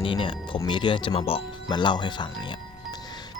วันนี้เนี่ยผมมีเรื่องจะมาบอกมาเล่าให้ฟังเนี่ย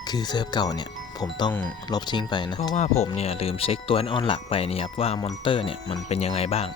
คือเซิร์ฟเก่าเนี่ยผมต้องลบทิ้งไปนะเพราะว่าผมเนี่ยลืมเช็คตัวออนหลักไปเนี่ยครับว่ามอนเตอร์เนี่ยมันเป็นยังไงบ้าง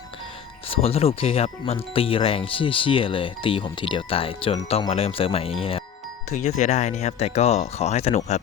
ผลสรุปคือครับมันตีแรงเชี่ยๆเลย ตีผมทีเดียวตาย จนต้องมาเริ่มเซิร์ฟใหม่อย่างนี้นะครับถึงจะเสียดายนะครับ แต่ก็ขอให้สนุกครับ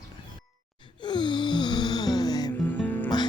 มา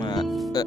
มาเออ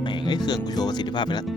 แหม่งไอ้ยเครื่องกูโชว์ประสิทธิภาพไปแล้ว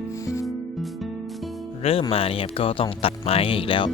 เริ่มมาเนี่ยครับก็ต้องตัดไม้อีกแล้ว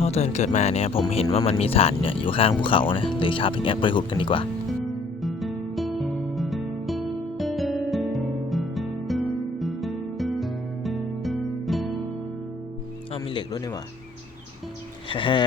พอเตือนเกิดมาเนี่ยผมเห็นว่ามันมีฐานเนี่ยอยู่ข้างภูเขานะเลยชาพิกแอปไปขุดกันดีกว่าอ้ามีเหล็กด้วยนี่หว่าฮ่า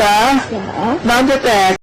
จ๋าน้ำจะแตก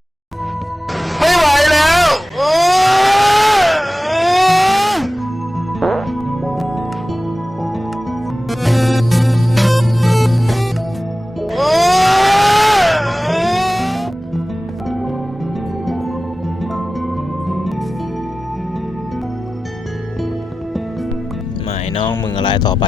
น้องมึงอะไรต่อไป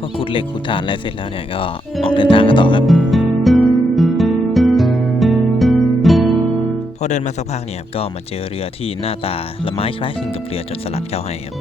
พอขุดเหล็กขุดฐานอะไรเสร็จแล้วเนี่ยก็ออกเดินทางกันต่อครับ พอเดินมาสักพักเนี่ยก็มาเจอเรือที่หน้าตาละไม้คล้ายคลึงกับเรือจนสลัดเข้าให้ครับ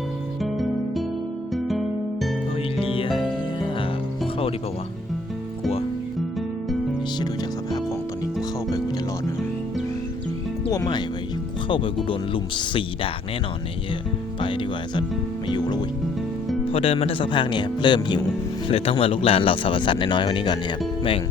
เฮ้ยเรือเข้าดีป่าวะกลัวไอ้เชี่ดูจา กลัวไม่เว้ยกูเข้าไปกูโดนลุมสี่ดากแน่นอนเนี่ยเหี้ยไปดีกว่าไอ้สัตว์ไม่อยู่แล้วเว้ยพอเดินมาได้สักพักเนี่ยเริ่มหิวเลยต้องมาลุกลานเหล่าสรรพสัตว์น้อยๆวันนี้ก่อนนะครับแม่ง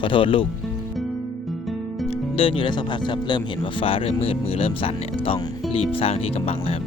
ขอโทษลูก เดินอยู่ได้สักพักครับเริ่มเห็นว่าฟ้าเริ่มมืดมือเริ่มสั่นเนี่ยต้องรีบสร้างที่กำบังแล้วครับ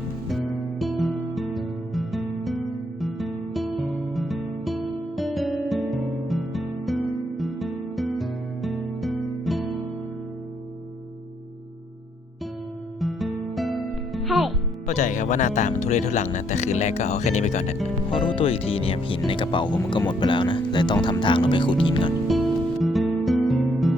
ใจครับว่าหน้าตามันทุเรศทุลังนะ แต่คืนแรกก็เอาแค่นี้ไปก่อนนะพอรู้ตัวอีกทีเนี่ยหินในกระเป๋าผมมันก็หมดไปแล้วนะเลยต้องทำทางลงไปขุดหินก่อน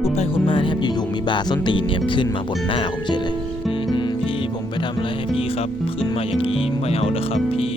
พูดไปคุณมาเนี่ยอยู่ๆมีบาร์ส้นตีนเนี่ยขึ้นมาบนหน้าผมเฉยเลยพี่ผมไปทำอะไรให้พี่ครับ ขึ้นมาอย่างนี้ไม่เอาเด้อครับพี่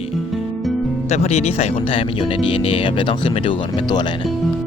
แต่พอดีนิสัยคนไทยมันอยู่ใน DNA ครับเลยต้องขึ้นมาดูก่อนว่าเป็นตัวอะไรนะพอ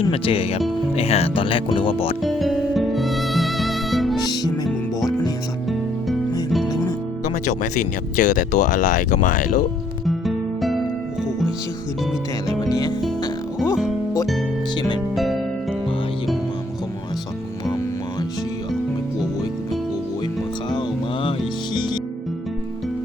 ขึ้นมาเจอครับไอห่าตอนแรกกูนึกว่าบอสชี่แม่งมึงบอสปะเนี่ยสัตว์แม่งอะไรวะเนาะก็ไม่จบไม่สิ้นครับเจอแต่ตัวอะไรก็ไม่รู้โอ้โหไอ้เชี่ยคืนนี้มีแต่อะไรวะเนี่ยอ้าวโอ้โอ๊ยเชี่ยแม่งมาเยี่ยมมามึงเข้ามาไอ้สัตว์มึงมามึงมาเชี่ยกูไม่กลัวโว้ยกูไม่กลัวโว้ยมึงเข้ามาไอ้เชี่ย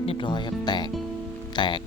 เรียบร้อยครับแตกแตก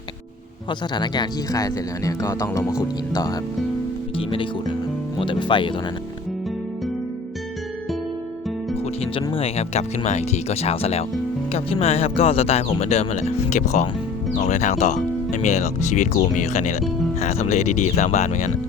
พอสถานการณ์ขี้คายเสร็จแล้วเนี่ยก็ต้องลงมาขุดหินต่อครับเมื่อ กี้ไม่ได้ขุดนะครับมัวแต่ไปไฟอยู่ตรงนั้นนะขุดหินจนเมื่อยครับ กลับขึ้นมาอีกทีก็เช้าซะแล้ว กลับขึ้นมาครับก็สไตล์ผมเหมือนเดิมมาแหละ เก็บของออกเดินทางต่อ ไม่มีอะไรหรอกชีวิตกูมีอยู่แค่นี้แหละ หาทำเลดีๆสร้างบ้านเหมือนกันนะ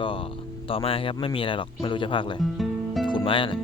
ก็ต่อมาครับไม่มีอะไรหรอกไม่รู้จะพากเลยขุดไม้อะไร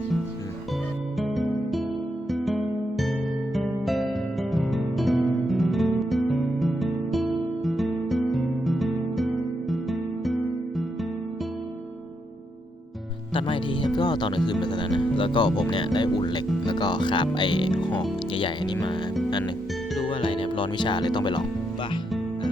ทีครับก็ตอนกลางคืนไปซะแล้วนะ แล้วก็ผมเนี่ยได้อุ่นเหล็ก แล้วก็คาบไอ้หอกใหญ่ๆอันนี้มาอันหนึ่งไม่รู้ว่าอะไรเนี่ยร้อนวิชาเลยต้องไปลองป่ะได้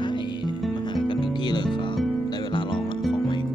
มาหากันถึงที่เลยครับ ได้เวลาลองแล้วของใหม่กู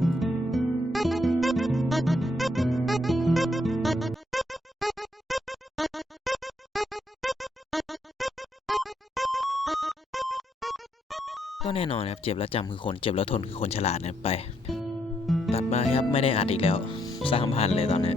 ก็แน่นอนครับ เจ็บแล้วจำคือคน เจ็บแล้วทนคือคนฉลาดนะครับไปตัด มาครับไม่ได้อัดอีกแล้วสร้างพันเลยตอนนี้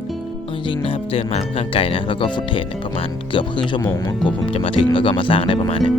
จริงๆนะครับเดินมาค่อนข้างไกลนะแล้วก็ฟุตเทจเนี่ยประมาณเกือบครึ่งชั่วโมงมั้งกว่าผมจะมาถึงแล้วก็มาสร้างได้ประมาณเนี้ย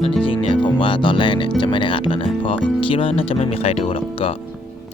อันที่จริงเนี่ยผมว่าตอนแรกเนี่ยจะไม่ได้อัดแล้วนะเพราะคิดว่าน่าจะไม่มีใครดูหรอกก็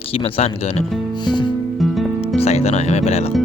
คลิปมันสั้นเกินอะใส่ซะหน่อยไม่เป็นไรหรอก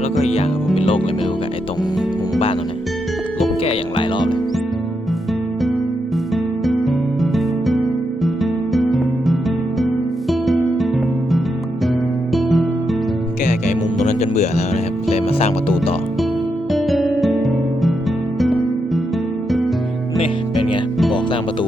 แล้วก็อีกอย่างผมเป็นโรคเลยไม่รู้กับไอ้ตรงมุมบ้านตรงนี้ลบแก้อย่างหลายรอบเลย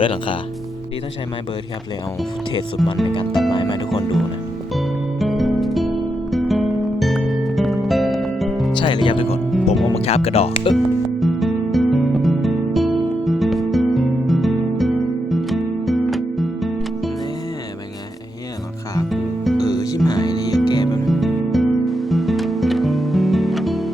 ได้หลังคาที่ต้องใช้ไม้เบิร์ดครับเลยเอาฟุตเทจสุดมันในการตัดไม้มาให้ทุกคนดูนะ ใช่เลยครับทุกคน ผมเอามาคราบกระดอก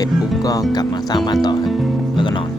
ร็จปุ๊บก็กลับมาสร้างบ้านต่อครับแล้วก็นอน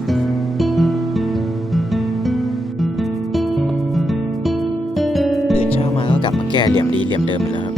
ตื่นเช้ามาก็กลับมาแก้เหลี่ยมดีเหลี่ยมเดิมอีกแล้วครับ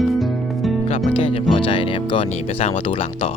กลับมาแก้จนพอใจนะครับก็หนีไปสร้างประตูหลังต่อ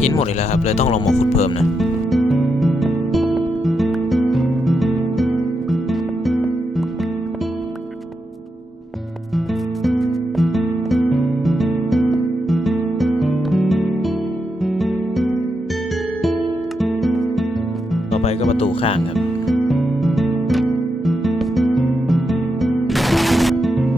หินหมดอีกแล้วครับเลยต้องลงมาขุดเพิ่มนะ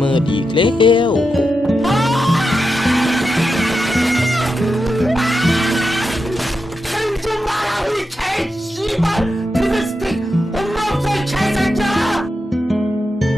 มืดอีกแล้ว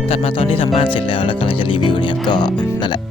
ตัดมาตอนที่ทำบ้านเสร็จแล้วแล้วกำลังจะรีวิวเนี่ยก็นั่นแหละ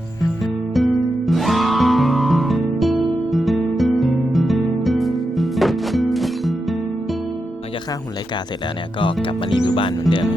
หลังจากฆ่าหุ่นไลกาเสร็จแล้วเนี่ยก็กลับมารีวิวบ้านเหมือนเดิม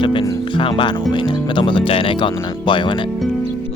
ครับส่วนจะเป็นข้างบ้านของผมเองนะไม่ต้องมาสนใจในก่อนตรงนั้นปล่อยไว้นะ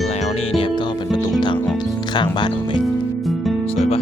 แล้วนี่เนี่ยก็เป็นประตูทางออกข้างบ้านของผมเองสวยปะ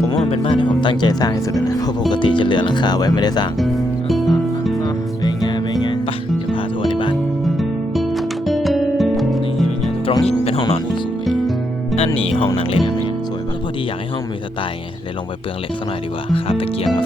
ผมว่ามันเป็นบ้านที่ผมตั้งใจสร้างที่สุดนะเพราะปกติจะเหลือหลังคาไว้ไม่ได้สร้างเป็นไงเป็นไงไปเดี๋ยวพาทัวร์ในบ้านนี่เป็นไงตรงนี้เป็นห้องนอนอันนี้ห้องนั่งเล่นสวยปะแล้วพอดีอยากให้ห้องมีสไตล์ไงเลยลงไปเปลืองเหล็กสักหน่อยดีกว่าครับตะเกียงมา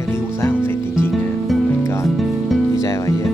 ลังที่กูสร้างเสร็จจริงๆนะโอ้ my god ดีใจว่ะเหี้ย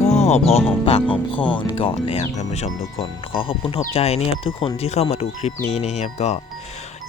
ก็พอหอมปากหอมคอกันก่อนนะครับท่านผู้ชมทุกคน ขอขอบคุณขอบใจนะครับทุกคนที่เข้ามาดูคลิปนี้นะครับก็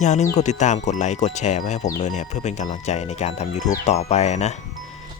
อย่าลืมกดติดตามกดไลค์กดแชร์ไว้ให้ผมเลยเนี่ยเพื่อเป็นกำลังใจในการทำ YouTube ต่อไปนะ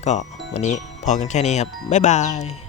ก็วันนี้พอกันแค่นี้ครับ บ๊ายบาย